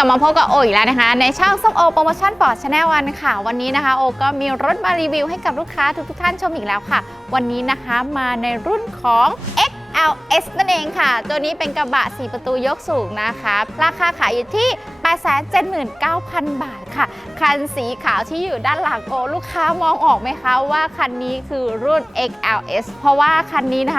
กลับมาพบกับโออีกแล้วนะคะ ในช่องส้มโอโปรโมชั่นปอร์ชาแนลวันค่ะ วันนี้นะคะโอก็มีรถมารีวิวให้กับลูกค้าทุกๆท่านชมอีกแล้วค่ะ วันนี้นะคะมาในรุ่นของ XLS นั่นเองค่ะ ตัวนี้เป็นกระบะ 4 ประตูยกสูงนะคะ ราคาขายอยู่ที่ 879,000 บาทค่ะ คันสีขาวที่อยู่ด้านหลังโอลูกค้ามองออกไหมคะว่าคันนี้คือรุ่น XLS เพราะว่าคันนี้นะค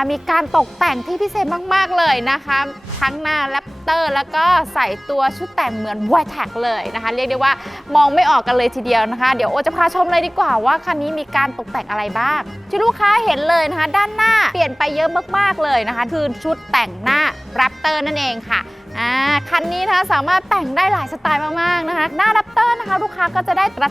ะมีการตกแต่งที่พิเศษมาก ๆ เลยนะคะ ทั้งหน้าแรปเตอร์ แล้วก็ใส่ตัวชุดแต่งเหมือน w i t e c เลยนะคะ เรียกได้ว่ามองไม่ออกกันเลยทีเดียวนะคะ เดี๋ยวโอจะพาชมเลยดีกว่าว่าคันนี้มีการตกแต่งอะไรบ้างที่ลูกค้าเห็นเลยนะคะ ด้านหน้าเปลี่ยนไปเยอะมากๆเลยนะคะ คือชุดแต่งหน้าแรปเตอร์นั่นเองค่ะ อ่าคันนี้นะคะสามารถแต่งได้หลายสไตล์มากๆนะคะ หน้าแรปเตอร์นะคะ ลูกค้าก็จะได้กระ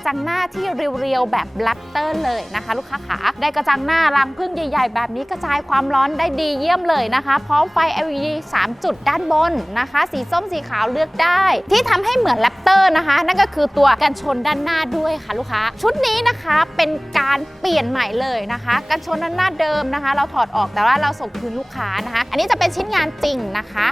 จังหน้าที่เรียวๆแบบแรปเตอร์เลยนะคะ ลูกค้าขาได้กระจังหน้ารังพึ่งใหญ่ ๆ แบบนี้กระจายความร้อนได้ดีเยี่ยมเลยนะคะ พร้อมไฟ LED 3 จุดด้านบนนะคะ สีส้มสีขาวเลือกได้ ที่ทำให้เหมือนแรปเตอร์นะคะ นั่นก็คือตัวกันชนด้านหน้าด้วยค่ะลูกค้า ชุดนี้นะคะเป็นการเปลี่ยนใหม่เลยนะคะกันชนด้านหน้าเดิมนะคะ เราถอดออกแต่ว่าเราส่งคืนลูกค้านะคะ อันนี้จะเป็นชิ้นงานจริงนะคะ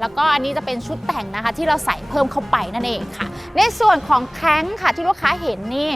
แล้วก็อันนี้จะเป็นชุดแต่งนะคะ ที่เราใส่เพิ่มเข้าไปนั่นเองค่ะ ในส่วนของแข้งค่ะที่ลูกค้าเห็นนี่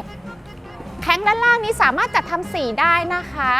แข้งด้านล่างนี้สามารถจัดทำสีได้นะคะ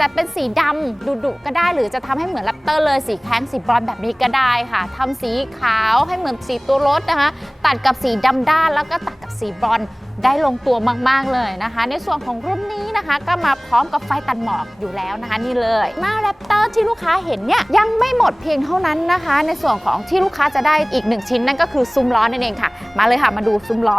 จัดเป็นสีดำดุๆก็ได้ หรือจะทำให้เหมือนแรปเตอร์เลยสีแข้งสีบรอนแบบนี้ก็ได้ค่ะทำสีขาวให้เหมือนสีตัวรถนะคะ ตัดกับสีดำด้านแล้วก็ตัดกับสีบรอนได้ลงตัวมากๆเลยนะคะ ในส่วนของรุ่นนี้ นะคะ ก็มาพร้อมกับไฟตัดหมอกอยู่แล้วนะคะ นี่เลยมาแรปเตอร์ที่ลูกค้าเห็นเนี่ยยังไม่หมดเพียงเท่านั้นนะคะ ในส่วนของที่ลูกค้าจะได้อีกหนึ่งชิ้นนั่นก็คือซุ้มล้อนั่นเองค่ะ มาเลยค่ะมาดูซุ้มล้อ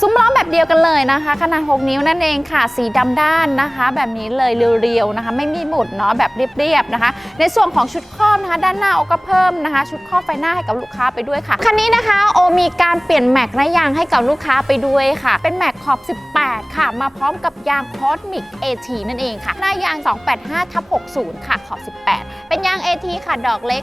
ซุ้มล้อแบบเดียวกันเลยนะคะ ขนาด 6 นิ้วนั่นเองค่ะ สีดำด้านนะคะ แบบนี้เลยเรียวๆนะคะ ไม่มีหมุดเนาะแบบเรียบๆนะคะ ในส่วนของชุดครอบนะคะ ด้านหน้าโอก็เพิ่มนะคะ ชุดครอบไฟหน้าให้กับลูกค้าไปด้วยค่ะคันนี้นะคะโอมีการเปลี่ยนแม็กหน้ายางให้กับลูกค้าไปด้วยค่ะ เป็นแม็กขอบ 18 ค่ะ มาพร้อมกับยางคอสมิก AT นั่นเองค่ะ หน้ายาง 285ทับ60 ค่ะขอบ 18 เป็นยาง AT ค่ะ ดอกเล็ก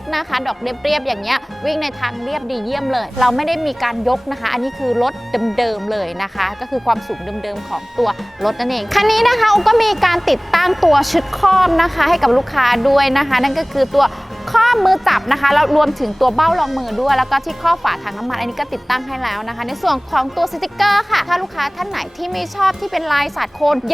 นะคะ ดอกเรียบๆ อย่างเงี้ย วิ่งในทางเรียบดีเยี่ยมเลย เราไม่ได้มีการยกนะคะ อันนี้คือรถเดิมๆ เลยนะคะ ก็คือความสูงเดิมๆ ของตัวรถนั่นเอง คันนี้นะคะโอก็มีการติดตั้งตัวชุดครอบนะคะ ให้กับลูกค้าด้วยนะคะ นั่นก็คือตัว ข้อมือจับนะคะแล้วรวมถึงตัวเบ้ารองมือด้วย แล้วก็ที่ข้อฝาถังน้ำมันอันนี้ก็ติดตั้งให้แล้วนะคะ ในส่วนของตัวสติกเกอร์ค่ะ ถ้าลูกค้าท่านไหนที่ไม่ชอบที่เป็นลายสาดโคน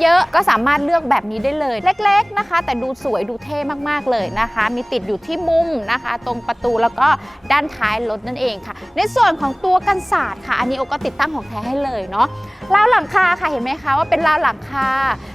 เยอะๆ ก็สามารถเลือกแบบนี้ได้เลย เล็ก ๆนะคะ แต่ดูสวยดูเท่มากๆเลยนะคะ มีติดอยู่ที่มุมนะคะ ตรงประตูแล้วก็ด้านท้ายรถนั่นเองค่ะ ในส่วนของตัวกันศาสตร์ค่ะ อันนี้โอก็ติดตั้งของแท้ให้เลยเนาะราวหลังคาค่ะเห็นไหมคะว่าเป็นราวหลังคา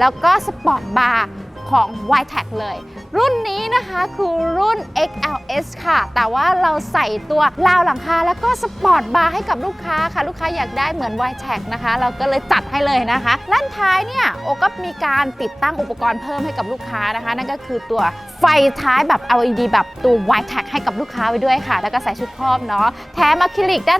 แล้วก็สปอร์ตบาร์ ของ y t e c เลย รุ่นนี้นะคะคือรุ่น XLS ค่ะ แต่ว่าเราใส่ตัวราวหลังคาแล้วก็สปอร์ตบาร์ให้กับลูกค้าค่ะ ลูกค้าอยากได้เหมือน y t e c นะคะ เราก็เลยจัดให้เลยนะคะด้านท้ายเนี่ยโอก็มีการติดตั้งอุปกรณ์เพิ่มให้กับลูกค้านะคะ นั่นก็คือตัวไฟท้ายแบบ LED แบบตัว y t e c ให้กับลูกค้าไว้ด้วยค่ะ แล้วก็ใส่ชุดครอบเนาะแถมอะคริลิกด้า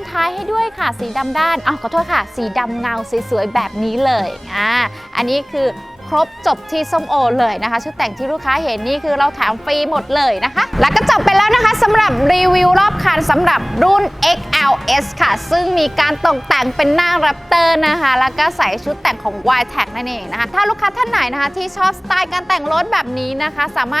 นท้ายให้ด้วยค่ะ สีดำด้านอ้าวขอโทษค่ะ สีดำเงาสวยๆแบบนี้เลยอ่าอันนี้คือ ครบจบที่ส้มโอเลยนะคะชุดแต่งที่ลูกค้าเห็นนี่คือเราแถมฟรีหมดเลยนะคะ แล้วก็จบไปแล้วนะคะสำหรับรีวิวรอบคันสำหรับรุ่น XLS ค่ะ ซึ่งมีการตกแต่งเป็นหน้าแรปเตอร์นะคะ แล้วก็ใส่ชุดแต่งของ y t e c นั่นเองนะคะ ถ้าลูกค้าท่านไหนนะคะที่ชอบสไตล์การแต่งรถแบบนี้นะคะ สามา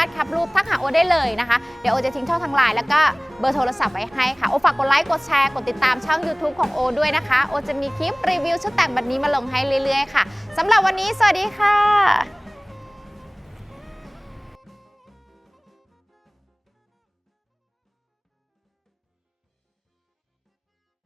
รถแคปรูปทักหาโอได้เลยนะคะ เดี๋ยวโอจะทิ้งช่องทางไลน์แล้วก็ เบอร์โทรศัพท์ไว้ให้ค่ะ โอฝากกดไลค์กดแชร์กดติดตามช่อง YouTube ของโอด้วยนะคะ โอจะมีคลิปรีวิวชุดแต่งแบบนี้มาลงให้เรื่อยๆค่ะสำหรับวันนี้สวัสดีค่ะ